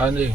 ਹਾਂਜੀ,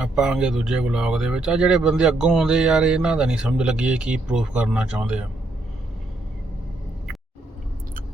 ਆਪਾਂ ਆਂਗੇ ਦੂਜੇ ਵਲੌਗ ਦੇ ਵਿੱਚ। ਆ ਜਿਹੜੇ ਬੰਦੇ ਅੱਗੋਂ ਆਉਂਦੇ ਯਾਰ, ਇਹਨਾਂ ਦਾ ਨਹੀਂ ਸਮਝ ਲੱਗੀ ਕੀ ਪ੍ਰੂਫ ਕਰਨਾ ਚਾਹੁੰਦੇ ਆ।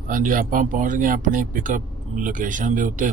ਹਾਂਜੀ, ਆਪਾਂ ਪਹੁੰਚ ਗਏ ਆਪਣੀ ਪਿਕਅਪ ਲੋਕੇਸ਼ਨ ਦੇ ਉੱਤੇ।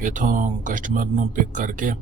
ਇਥੋਂ ਕਸਟਮਰ ਨੂੰ ਪਿਕ ਕਰਕੇ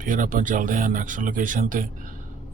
ਫਿਰ ਆਪਾਂ ਚੱਲਦੇ ਹਾਂ ਨੈਕਸਟ ਲੋਕੇਸ਼ਨ ਤੇ।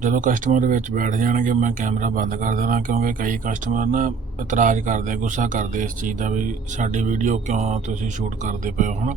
ਜਦੋਂ ਕਸਟਮਰ ਵਿੱਚ ਬੈਠ ਜਾਣਗੇ, ਮੈਂ ਕੈਮਰਾ ਬੰਦ ਕਰ ਦੇਣਾ ਕਿਉਂਕਿ ਕਈ ਕਸਟਮਰ ਨਾ ਇਤਰਾਜ਼ ਕਰਦੇ, ਗੁੱਸਾ ਕਰਦੇ ਇਸ ਚੀਜ਼ ਦਾ ਵੀ ਸਾਡੀ ਵੀਡੀਓ ਕਿਉਂ ਤੁਸੀਂ ਸ਼ੂਟ ਕਰਦੇ ਪਏ ਹੋ, ਹਨਾ?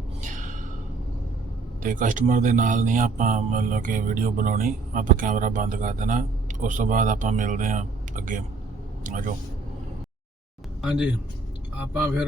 ਤੇ ਕਸਟਮਰ ਦੇ ਨਾਲ ਨਹੀਂ ਆਪਾਂ ਮਤਲਬ ਕਿ ਵੀਡੀਓ ਬਣਾਉਣੀ, ਆਪਾਂ ਕੈਮਰਾ ਬੰਦ ਕਰ ਦੇਣਾ, ਉਸ ਤੋਂ ਬਾਅਦ ਆਪਾਂ ਮਿਲਦੇ ਹਾਂ ਅੱਗੇ। ਆਜੋ। ਹਾਂਜੀ, ਆਪਾਂ ਫਿਰ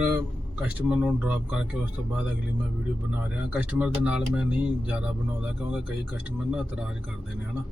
ਕਸਟਮਰ ਨੂੰ ਡ੍ਰੌਪ ਕਰਕੇ ਉਸ ਤੋਂ ਬਾਅਦ ਅਗਲੀ ਮੈਂ ਵੀਡੀਓ ਬਣਾ ਰਿਹਾ। ਕਸਟਮਰ ਦੇ ਨਾਲ ਮੈਂ ਨਹੀਂ ਜ਼ਿਆਦਾ ਬਣਾਉਂਦਾ ਕਿਉਂਕਿ ਕਈ ਕਸਟਮਰ ਨਾ ਇਤਰਾਜ਼ ਕਰਦੇ ਨੇ, ਹਨਾ?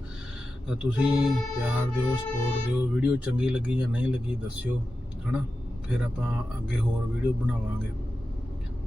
ਤਾਂ ਤੁਸੀਂ ਪਿਆਰ ਦਿਓ ਸਪੋਰਟ ਦਿਓ ਵੀਡੀਓ ਚੰਗੀ ਲੱਗੀ ਜਾਂ ਨਹੀਂ ਲੱਗੀ ਦੱਸਿਓ, ਹਨਾ? ਫਿਰ ਆਪਾਂ ਅੱਗੇ ਹੋਰ ਵੀਡੀਓ ਬਣਾਵਾਂਗੇ।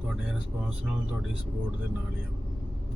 ਤੁਹਾਡੇ ਰਿਸਪੌਂਸ ਨਾਲ, ਤੁਹਾਡੀ ਸਪੋਰਟ ਦੇ ਨਾਲ ਹੀ ਆ।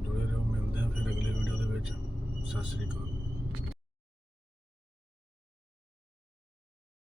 ਜੁੜੇ ਰਹੋ ਮਿਲਦੇ ਆ ਫਿਰ ਅਗਲੀ ਵੀਡੀਓ ਦੇ ਵਿੱਚ। ਸਤਿ ਸ੍ਰੀ ਅਕਾਲ।